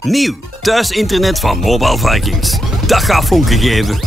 Nieuw, thuisinternet van Mobile Vikings. Dat gaat vonken geven.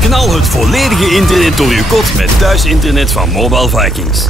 Knal het volledige internet door je kot met thuisinternet van Mobile Vikings.